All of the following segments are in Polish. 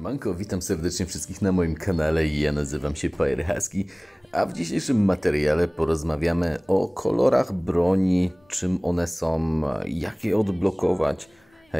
Siemanko, witam serdecznie wszystkich na moim kanale. Ja nazywam się Pyre Husky, a w dzisiejszym materiale porozmawiamy o kolorach broni, czym one są, jak je odblokować,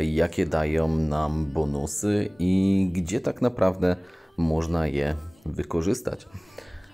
jakie dają nam bonusy i gdzie tak naprawdę można je wykorzystać.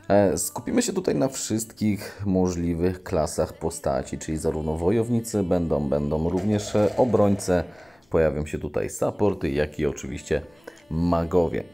E, Skupimy się tutaj na wszystkich możliwych klasach postaci, czyli zarówno wojownicy będą, będą również e, obrońcy, pojawią się tutaj supporty, jak i oczywiście magowie.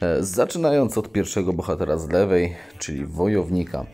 E, Zaczynając od pierwszego bohatera z lewej, czyli wojownika,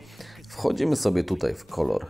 wchodzimy sobie tutaj w kolor,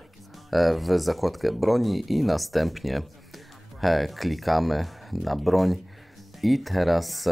e, w zakładkę broni i następnie e, klikamy na broń. I teraz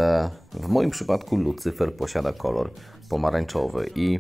w moim przypadku Lucyfer posiada kolor pomarańczowy. I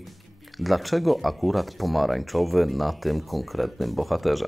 dlaczego akurat pomarańczowy na tym konkretnym bohaterze?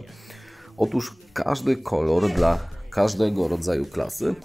Otóż każdy kolor dla każdego rodzaju klasy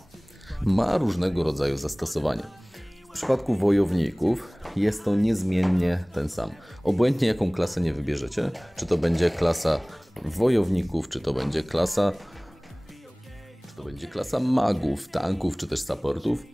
ma różnego rodzaju zastosowanie. W przypadku wojowników jest to niezmiennie ten sam. Obojętnie jaką klasę nie wybierzecie, czy to będzie klasa wojowników, czy to będzie klasa czy to będzie klasa magów, tanków, czy też supportów,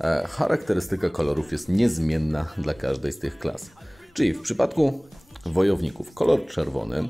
e, charakterystyka kolorów jest niezmienna dla każdej z tych klas. Czyli w przypadku wojowników kolor czerwony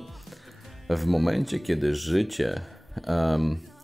w momencie, kiedy życie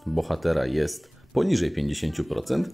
bohatera jest poniżej 50%,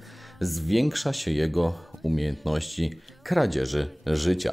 zwiększa się jego umiejętności kradzieży życia.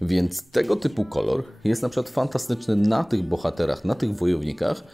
Więc tego typu kolor jest na przykład fantastyczny na tych bohaterach, na tych wojownikach,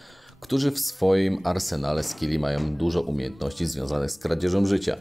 którzy w swoim arsenale skilli mają dużo umiejętności związanych z kradzieżą życia.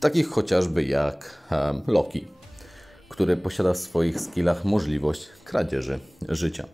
Takich chociażby jak em, Loki, który posiada w swoich skillach możliwość kradzieży życia.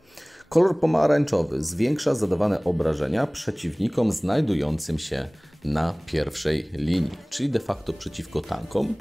Kolor pomarańczowy zwiększa zadawane obrażenia przeciwnikom znajdującym się na pierwszej linii, czyli de facto przeciwko tankom,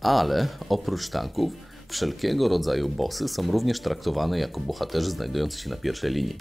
ale oprócz tanków wszelkiego rodzaju bossy są również traktowane jako bohaterzy znajdujący się na pierwszej linii.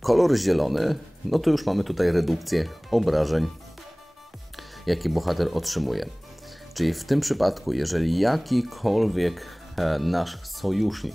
Kolor zielony, no to już mamy tutaj redukcję obrażeń, jakie bohater otrzymuje. Czyli w tym przypadku, jeżeli jakikolwiek e, nasz sojusznik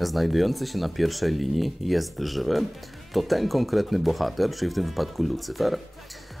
znajdujący się na pierwszej linii jest żywy, to ten konkretny bohater, czyli w tym wypadku Lucyfer,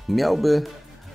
miałby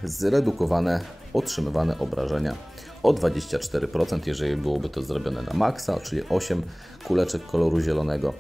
zredukowane otrzymywane obrażenia o 24%, jeżeli byłoby to zrobione na maksa, czyli 8 kuleczek koloru zielonego,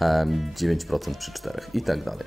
em, 9% przy 4 i tak dalej.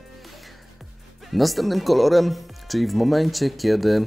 Następnym kolorem, czyli w momencie, kiedy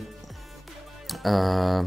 e,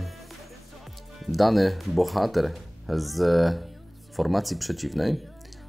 dany bohater z formacji przeciwnej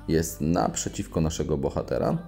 jest naprzeciwko naszego bohatera,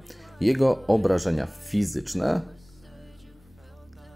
jego obrażenia fizyczne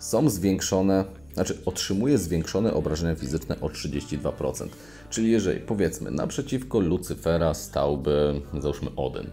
są zwiększone, znaczy otrzymuje zwiększone obrażenia fizyczne o 32%. Czyli jeżeli powiedzmy naprzeciwko Lucyfera stałby załóżmy Odyn,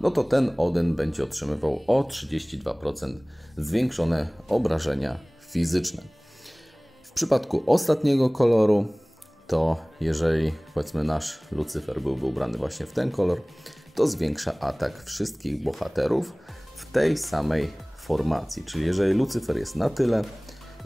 no to ten Odyn będzie otrzymywał o 32% zwiększone obrażenia fizyczne. W przypadku ostatniego koloru, to jeżeli powiedzmy nasz Lucyfer byłby ubrany właśnie w ten kolor, to zwiększa atak wszystkich bohaterów w tej samej formacji. Czyli jeżeli Lucyfer jest na tyle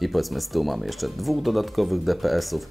i powiedzmy z tyłu mamy jeszcze dwóch dodatkowych DPS-ów,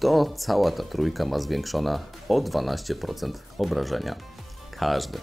to cała ta trójka ma zwiększona o 12% obrażenia każdy.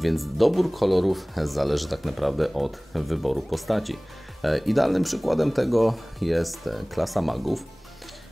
Więc dobór kolorów zależy tak naprawdę od wyboru postaci. E, Idealnym przykładem tego jest klasa magów,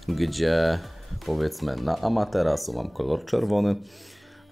gdzie powiedzmy na Amaterasu mam kolor czerwony,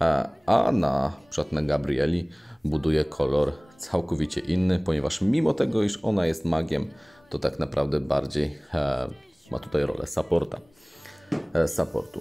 e, a na przykład na Gabrieli buduję kolor całkowicie inny, ponieważ mimo tego, iż ona jest magiem, to tak naprawdę bardziej e, ma tutaj rolę supporta, e, supportu.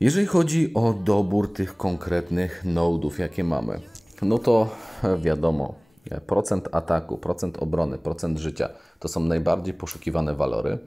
Jeżeli chodzi o dobór tych konkretnych nodów, jakie mamy, no to e, wiadomo, e, procent ataku, procent obrony, procent życia to są najbardziej poszukiwane walory.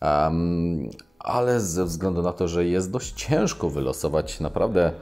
Em, ale ze względu na to, że jest dość ciężko wylosować naprawdę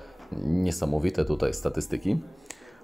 niesamowite tutaj statystyki,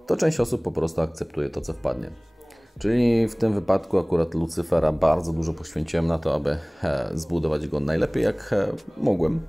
to część osób po prostu akceptuje to, co wpadnie. Czyli w tym wypadku akurat Lucyfera bardzo dużo poświęciłem na to, aby e, zbudować go najlepiej jak e, mogłem.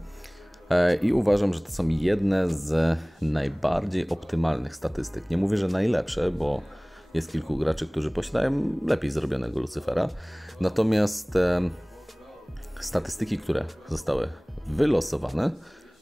E, I uważam, że to są jedne z najbardziej optymalnych statystyk. Nie mówię, że najlepsze, bo jest kilku graczy, którzy posiadają lepiej zrobionego Lucyfera. Natomiast statystyki, które zostały wylosowane,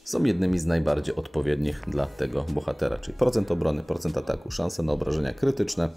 są jednymi z najbardziej odpowiednich dla tego bohatera, czyli procent obrony, procent ataku, szanse na obrażenia krytyczne,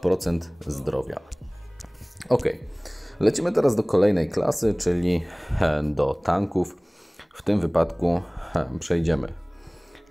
procent zdrowia. Ok. Lecimy teraz do kolejnej klasy, czyli e, do tanków. W tym wypadku e, przejdziemy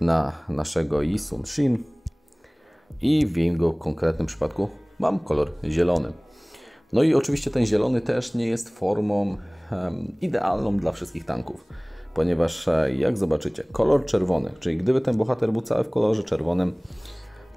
na naszego Isun Shin i w jego konkretnym przypadku mam kolor zielony. No i oczywiście ten zielony też nie jest formą idealną dla wszystkich tanków, ponieważ e, jak zobaczycie, kolor czerwony, czyli gdyby ten bohater był cały w kolorze czerwonym,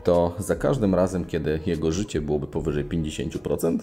to za każdym razem, kiedy jego życie byłoby powyżej 50%,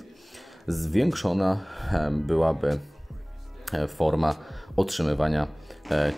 zwiększona byłaby e, forma otrzymywania, e,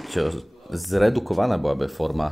zredukowana byłaby forma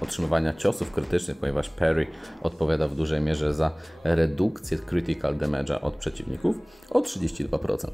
otrzymywania ciosów krytycznych, ponieważ parry odpowiada w dużej mierze za redukcję critical damage'a od przeciwników o 32%.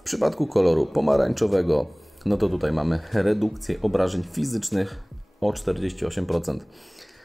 W przypadku koloru pomarańczowego, no to tutaj mamy redukcję obrażeń fizycznych o 48%.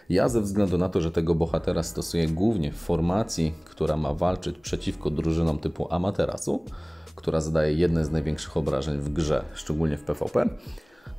Ja ze względu na to, że tego bohatera stosuję głównie w formacji, która ma walczyć przeciwko drużynom typu Amaterasu, która zadaje jedne z największych obrażeń w grze, szczególnie w PvP,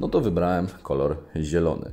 no to wybrałem kolor zielony,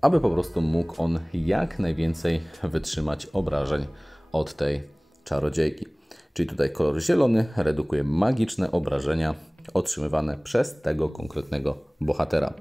aby po prostu mógł on jak najwięcej wytrzymać obrażeń od tej czarodziejki. Czyli tutaj kolor zielony redukuje magiczne obrażenia otrzymywane przez tego konkretnego bohatera.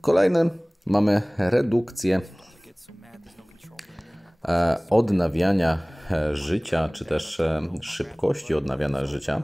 Kolejny mamy redukcję e, odnawiania e, życia, czy też e, szybkości odnawiania życia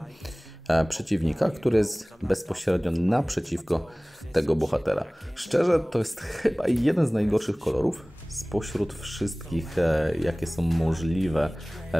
przeciwnika, który jest bezpośrednio naprzeciwko tego bohatera. Szczerze, to jest chyba jeden z najgorszych kolorów spośród wszystkich, jakie są możliwe,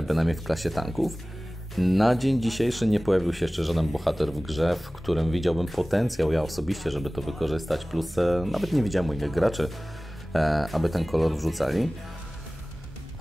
bynajmniej w klasie tanków. Na dzień dzisiejszy nie pojawił się jeszcze żaden bohater w grze, w którym widziałbym potencjał ja osobiście, żeby to wykorzystać, plus e, nawet nie widziałem innych graczy, e, aby ten kolor wrzucali.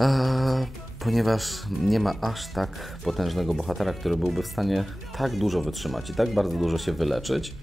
E, ponieważ nie ma aż tak potężnego bohatera, który byłby w stanie tak dużo wytrzymać i tak bardzo dużo się wyleczyć,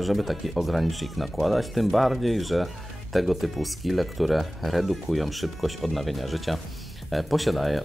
żeby taki ogranicznik nakładać. Tym bardziej, że tego typu skille, które redukują szybkość odnawiania życia,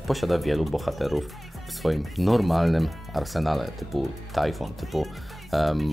posiada wielu bohaterów w swoim normalnym arsenale typu Typhon, typu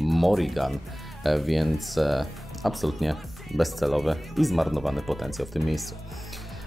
Morrigan, e, więc e, absolutnie bezcelowy i zmarnowany potencjał w tym miejscu.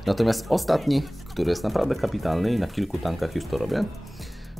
Natomiast ostatni, który jest naprawdę kapitalny i na kilku tankach już to robię,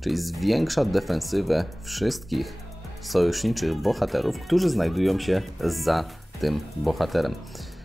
czyli zwiększa defensywę wszystkich sojuszniczych bohaterów, którzy znajdują się za tym bohaterem.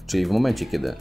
Czyli w momencie, kiedy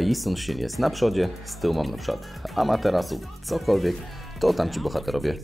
Yisun Shin jest na przodzie, z tyłu mam na przykład Amaterasu, cokolwiek, to tamci bohaterowie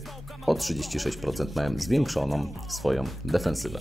o 36% mają zwiększoną swoją defensywę.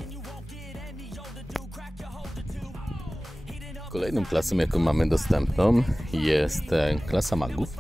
Kolejną klasą, jaką mamy dostępną jest e, klasa magów.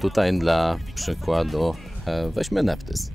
Tutaj dla przykładu e, weźmy Neptys.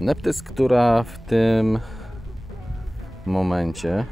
Neptys, która w tym momencie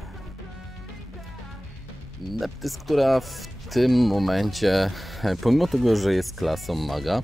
Neptys, która w tym momencie, e, pomimo tego, że jest klasą maga,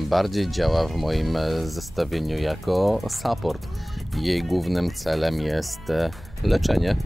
bardziej działa w moim e, zestawieniu jako support. Jej głównym celem jest e, leczenie.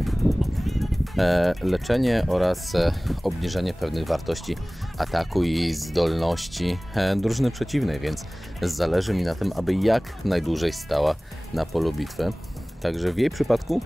Leczenie oraz obniżenie pewnych wartości ataku i zdolności drużyny przeciwnej, więc zależy mi na tym, aby jak najdłużej stała na polu bitwy. Także w jej przypadku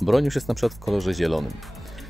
broń już jest na przykład w kolorze zielonym.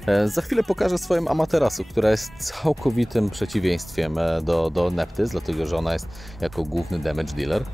E, za chwilę pokażę swoją Amaterasu, która jest całkowitym przeciwieństwem e, do, do Neptys, dlatego że ona jest jako główny damage dealer.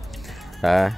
E,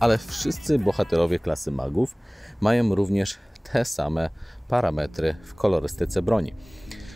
ale wszyscy bohaterowie klasy magów mają również te same parametry w kolorystyce broni.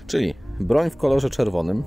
Czyli broń w kolorze czerwonym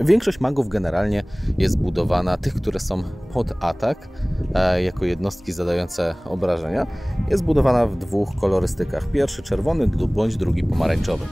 Większość magów generalnie jest budowana, tych, które są pod atak, e, jako jednostki zadające obrażenia, jest budowana w dwóch kolorystykach. Pierwszy czerwony bądź drugi pomarańczowy.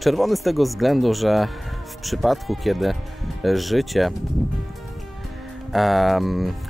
Czerwony z tego względu, że w przypadku, kiedy życie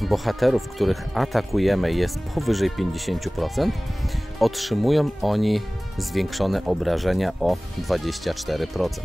bohaterów, których atakujemy, jest powyżej 50%, otrzymują oni zwiększone obrażenia o 24%.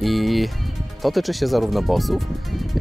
I to tyczy się zarówno bossów,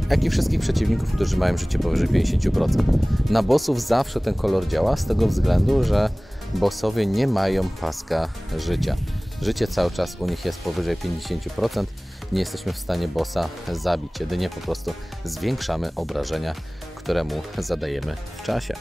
jak i wszystkich przeciwników, którzy mają życie powyżej 50%. Na bossów zawsze ten kolor działa, z tego względu, że bossowie nie mają paska życia. Życie cały czas u nich jest powyżej 50%. Nie jesteśmy w stanie bossa zabić, jedynie po prostu zwiększamy obrażenia, które mu zadajemy w czasie.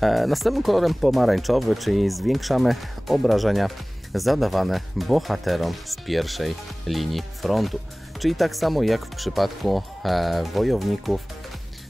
E, następnym kolorem pomarańczowy, czyli zwiększamy obrażenia zadawane bohaterom z pierwszej linii frontu. Czyli tak samo jak w przypadku e, wojowników,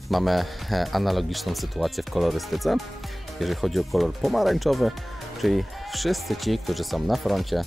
mamy e, analogiczną sytuację w kolorystyce. Jeżeli chodzi o kolor pomarańczowy, czyli wszyscy ci, którzy są na froncie,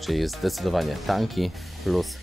czyli zdecydowanie tanki plus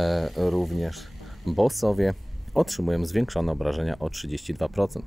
e, również bossowie, otrzymują zwiększone obrażenia o 32%.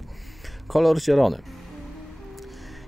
Kolor zielony.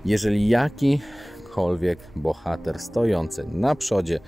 Jeżeli jakikolwiek bohater stojący na przodzie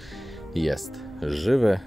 jest żywy,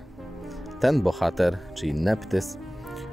ten bohater, czyli Neptys,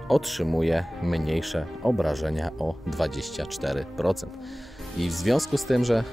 otrzymuje mniejsze obrażenia o 24%. I w związku z tym, że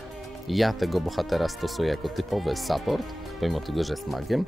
ja tego bohatera stosuję jako typowy support, pomimo tego, że jest magiem,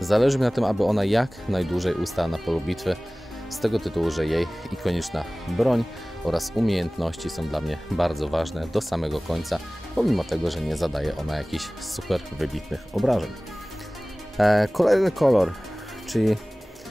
zależy mi na tym, aby ona jak najdłużej ustała na polu bitwy, z tego tytułu, że jej ikoniczna broń oraz umiejętności są dla mnie bardzo ważne do samego końca, pomimo tego, że nie zadaje ona jakichś super wybitnych obrażeń. E, kolejny kolor, czyli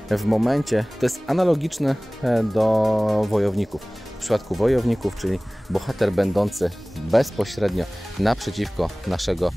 w momencie, to jest analogiczne e, do wojowników. W przypadku wojowników, czyli bohater będący bezpośrednio naprzeciwko naszego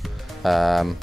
um,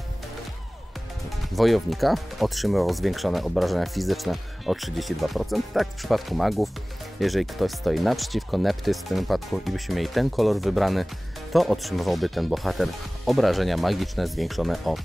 wojownika otrzymywał zwiększone obrażenia fizyczne o 32%. Tak w przypadku magów, jeżeli ktoś stoi naprzeciwko Neptys w tym wypadku i byśmy mieli ten kolor wybrany, to otrzymywałby ten bohater obrażenia magiczne zwiększone o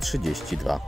32%.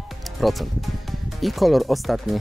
I kolor ostatni,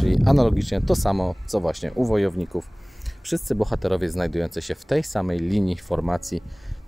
czyli analogicznie to samo co właśnie u wojowników. Wszyscy bohaterowie znajdujący się w tej samej linii formacji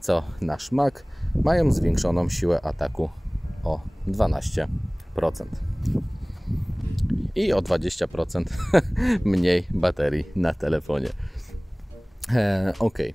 co nasz mag mają zwiększoną siłę ataku o 12% i o 20% mniej baterii na telefonie. E, ok. E,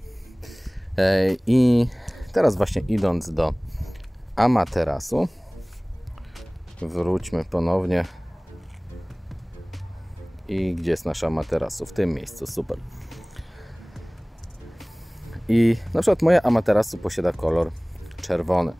I teraz właśnie idąc do Amaterasu, wróćmy ponownie. I gdzie jest nasza Amaterasu? W tym miejscu, super. I na przykład moja Amaterasu posiada kolor czerwony.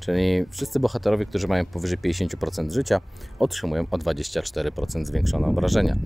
Czyli wszyscy bohaterowie, którzy mają powyżej 50% życia, otrzymują o 24% zwiększone obrażenia.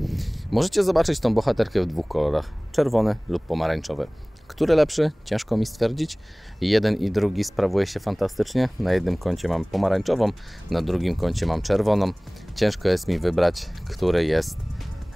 Możecie zobaczyć tą bohaterkę w dwóch kolorach: czerwony lub pomarańczowy. Który lepszy? Ciężko mi stwierdzić. Jeden i drugi sprawuje się fantastycznie. Na jednym koncie mam pomarańczową, na drugim koncie mam czerwoną. Ciężko jest mi wybrać, który jest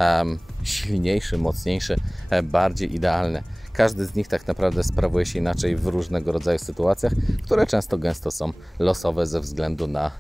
um, silniejszy, mocniejszy, e, bardziej idealny. Każdy z nich tak naprawdę sprawuje się inaczej w różnego rodzaju sytuacjach, które często gęsto są losowe ze względu na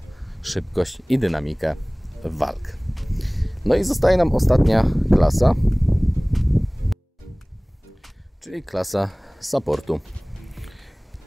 szybkość i dynamikę walk. No i zostaje nam ostatnia klasa, czyli klasa supportu.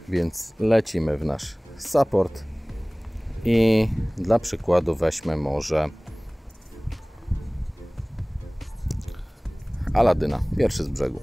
Więc lecimy w nasz support i dla przykładu weźmy może Aladyna, pierwszy z brzegu.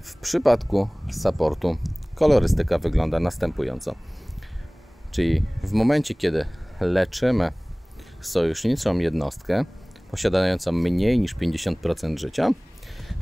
W przypadku supportu kolorystyka wygląda następująco. Czyli w momencie, kiedy leczymy sojuszniczą jednostkę posiadającą mniej niż 50% życia,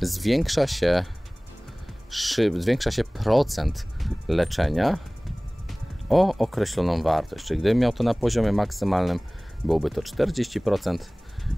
zwiększa się, zwiększa się procent leczenia o określoną wartość. Czyli gdybym miał to na poziomie maksymalnym, byłoby to 40%.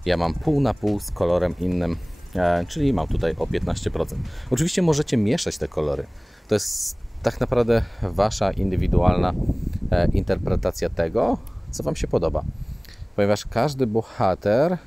Ja mam pół na pół z kolorem innym E, czyli mam tutaj o 15%. Oczywiście możecie mieszać te kolory. To jest tak naprawdę Wasza indywidualna e, interpretacja tego, co Wam się podoba. Ponieważ każdy bohater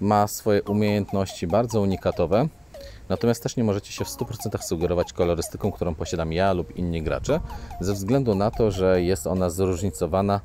ma swoje umiejętności bardzo unikatowe, natomiast też nie możecie się w 100% sugerować kolorystyką, którą posiadam ja lub inni gracze, ze względu na to, że jest ona zróżnicowana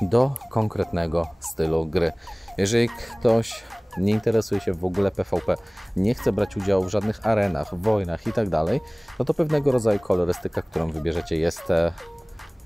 do konkretnego stylu gry. Jeżeli ktoś nie interesuje się w ogóle PvP, nie chce brać udziału w żadnych arenach, wojnach itd., tak no to pewnego rodzaju kolorystyka, którą wybierzecie jest e,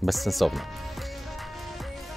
bezsensowna.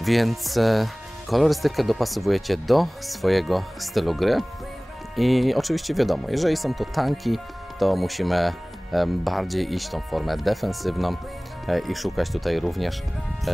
Więc e, kolorystykę dopasowujecie do swojego stylu gry i oczywiście wiadomo, jeżeli są to tanki, to musimy bardziej iść tą formę defensywną e, i szukać tutaj również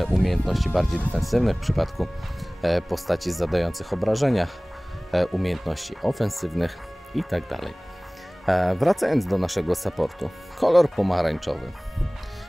umiejętności bardziej defensywnych w przypadku postaci zadających obrażenia E, umiejętności ofensywnych itd. Tak e, wracając do naszego supportu, kolor pomarańczowy.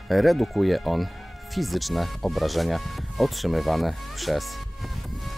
Redukuje on fizyczne obrażenia otrzymywane przez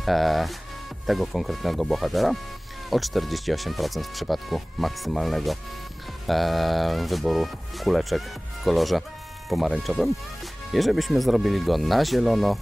e, tego konkretnego bohatera o 48% w przypadku maksymalnego wyboru kuleczek w kolorze pomarańczowym. Jeżeli byśmy zrobili go na zielono,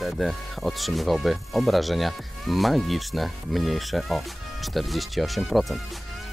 wtedy otrzymywałby obrażenia magiczne mniejsze o 48%.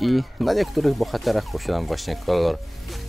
I na niektórych bohaterach posiadam właśnie kolor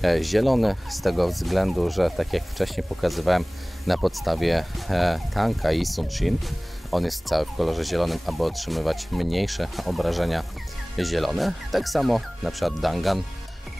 e, zielony, z tego względu, że tak jak wcześniej pokazywałem, na podstawie e, tanka i Sunshin, on jest cały w kolorze zielonym, aby otrzymywać mniejsze obrażenia zielone. Tak samo na przykład Dangan,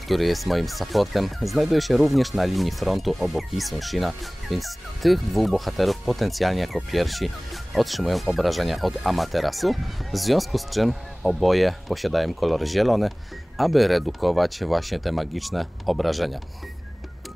który jest moim supportem, znajduje się również na linii frontu obok i Sunshina, więc tych dwóch bohaterów potencjalnie jako pierwsi otrzymują obrażenia od Amaterasu, w związku z czym oboje posiadają kolor zielony, aby redukować właśnie te magiczne obrażenia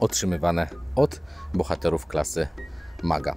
otrzymywane od bohaterów klasy maga.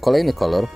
Kolejny kolor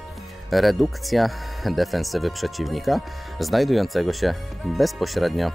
redukcja defensywy przeciwnika znajdującego się bezpośrednio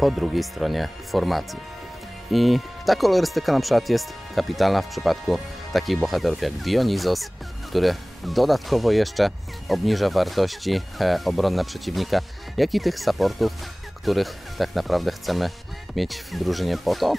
po drugiej stronie formacji. I ta kolorystyka na przykład jest kapitalna w przypadku takich bohaterów jak Dionizos, który dodatkowo jeszcze obniża wartości e, obronne przeciwnika, jak i tych supportów, których tak naprawdę chcemy mieć w drużynie po to,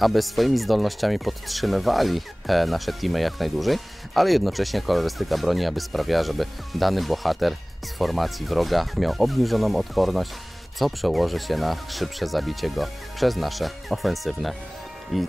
aby swoimi zdolnościami podtrzymywali e, nasze teamy jak najdłużej, ale jednocześnie kolorystyka broni, aby sprawiała, żeby dany bohater z formacji wroga miał obniżoną odporność, co przełoży się na szybsze zabicie go przez nasze ofensywne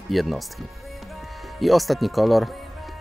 jednostki. I ostatni kolor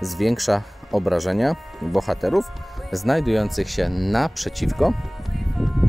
zwiększa obrażenia bohaterów znajdujących się naprzeciwko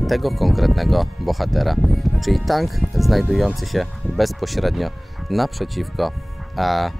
tego konkretnego bohatera, czyli tank znajdujący się bezpośrednio naprzeciwko a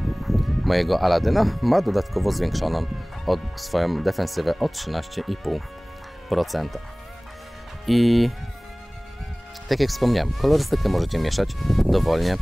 mojego Aladyna ma dodatkowo zwiększoną od swoją defensywę o 13,5%. I tak jak wspomniałem, kolorystykę możecie mieszać dowolnie,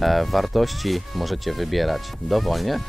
e, wartości możecie wybierać dowolnie.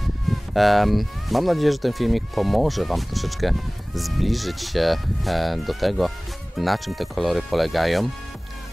Mam nadzieję, że ten filmik pomoże Wam troszeczkę zbliżyć się e, do tego, na czym te kolory polegają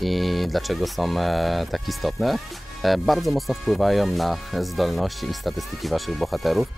i dlaczego są e, tak istotne. Bardzo mocno wpływają na zdolności i statystyki Waszych bohaterów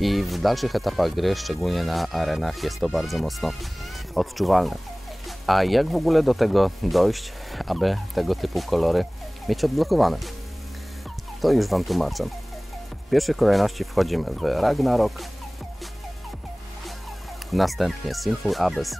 i w dalszych etapach gry, szczególnie na arenach, jest to bardzo mocno odczuwalne. A jak w ogóle do tego dojść, aby tego typu kolory mieć odblokowane? To już Wam tłumaczę. W pierwszej kolejności wchodzimy w Ragnarok, następnie Sinful Abyss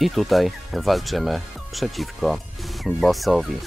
i tutaj walczymy przeciwko bossowi.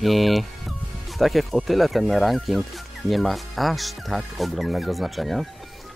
I tak jak o tyle ten ranking nie ma aż tak ogromnego znaczenia,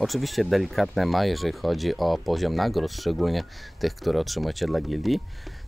Oczywiście delikatne ma, jeżeli chodzi o poziom nagród, szczególnie tych, które otrzymujecie dla gildii.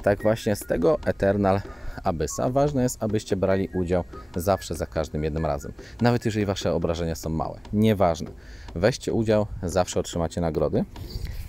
Tak właśnie z tego Eternal Abyssa ważne jest, abyście brali udział zawsze za każdym jednym razem. Nawet jeżeli Wasze obrażenia są małe. Nieważne. Weźcie udział, zawsze otrzymacie nagrody,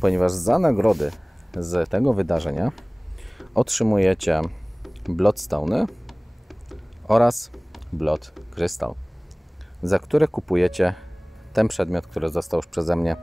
ponieważ za nagrody z tego wydarzenia otrzymujecie Bloodstone oraz Blood Crystal, za które kupujecie ten przedmiot, który został już przeze mnie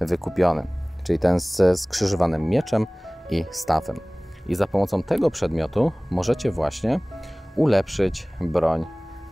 wykupiony, czyli ten z skrzyżowanym mieczem i stawem. I za pomocą tego przedmiotu możecie właśnie ulepszyć broń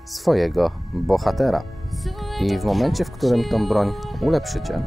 swojego bohatera. I w momencie, w którym tą broń ulepszycie,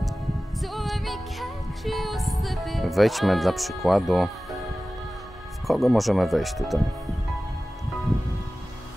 wejdźmy dla przykładu, w kogo możemy wejść tutaj.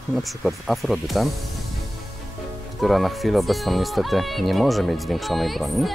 Na przykład w Afrodytę która na chwilę obecną niestety nie może mieć zwiększonej broni,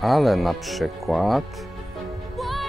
ale na przykład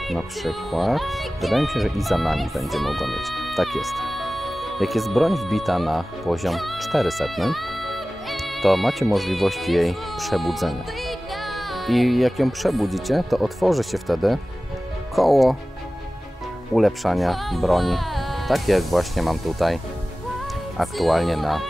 na przykład wydaje mi się, że i za nami będzie mogła mieć. Tak jest. Jak jest broń wbita na poziom 400, to macie możliwość jej przebudzenia. I jak ją przebudzicie, to otworzy się wtedy koło ulepszania broni, tak jak właśnie mam tutaj aktualnie na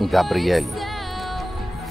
Gabrieli.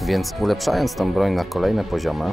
Więc ulepszając tą broń na kolejne poziomy,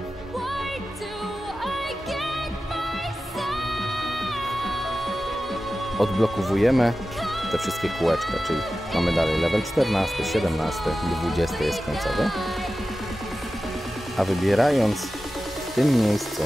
odblokowujemy te wszystkie kółeczka, czyli mamy dalej level 14, 17, 20 jest końcowy. A wybierając w tym miejscu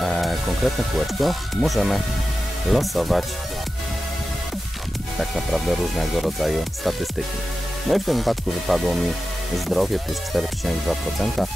e, konkretne kółeczko, możemy losować tak naprawdę różnego rodzaju statystyki. No i w tym wypadku wypadło mi zdrowie plus 4,2%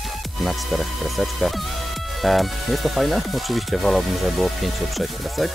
na czterech kreseczkach. E, jest to fajne, oczywiście wolałbym, żeby było 5 lub 6 kresek,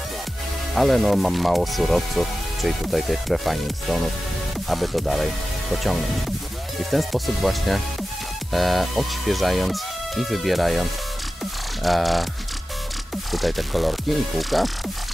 ale no mam mało surowców, czyli tutaj tych refining stone'ów, aby to dalej pociągnąć. I w ten sposób właśnie e, odświeżając i wybierając e, tutaj te kolorki i kółka.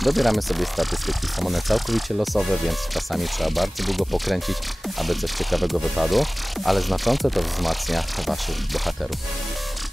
Dobieramy sobie statystyki. Są one całkowicie losowe, więc czasami trzeba bardzo długo pokręcić, aby coś ciekawego wypadło, ale znacząco to wzmacnia Waszych bohaterów.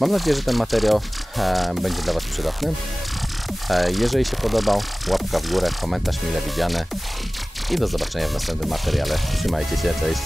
Mam nadzieję, że ten materiał e, będzie dla Was przydatny. E, jeżeli się podobał, łapka w górę, komentarz mile widziany i do zobaczenia w następnym materiale. Trzymajcie się, cześć!